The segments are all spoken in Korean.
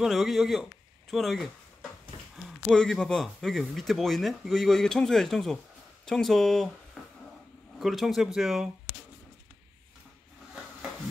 주원아 여기 여기. 주원아 여기. 와 여기 봐봐. 여기 밑에 뭐가 있네? 이거 이거 이거 청소해야지 청소. 청소. 그걸로 청소해 보세요.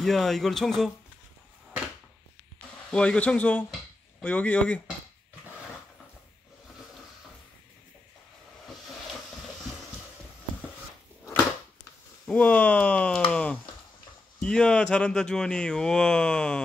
이야 이걸로 청소. 와 이거 청소. 어, 여기 여기. 우와. 이야 잘한다 주원이. 우와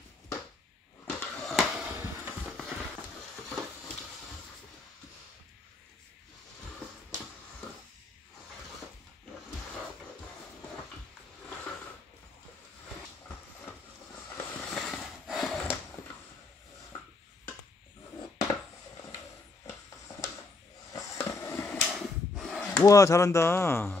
우와 잘한다.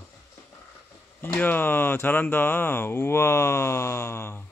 이야 잘한다. 우와.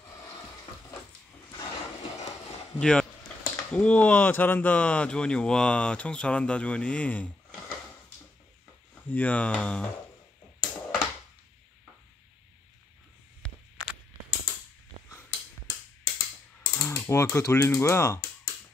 이야. 우와 잘한다 주원이. 우와 청소 잘한다 주원이. 이야. 와 그거 돌리는 거야?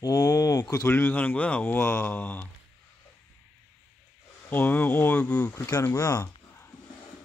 오 그거 돌리면서 하는 거야? 우와 어, 어, 그, 그렇게 하는 거야?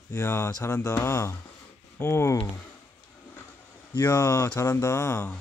이야, 잘한다. 오, 이야, 잘한다.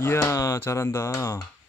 이야, 잘한다.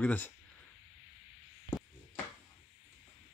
거기다 시-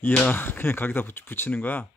이야 그냥 거기다 붙, 붙이는 거야?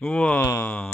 우와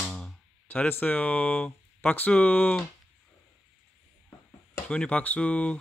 잘했어요. 박수. 주원이 박수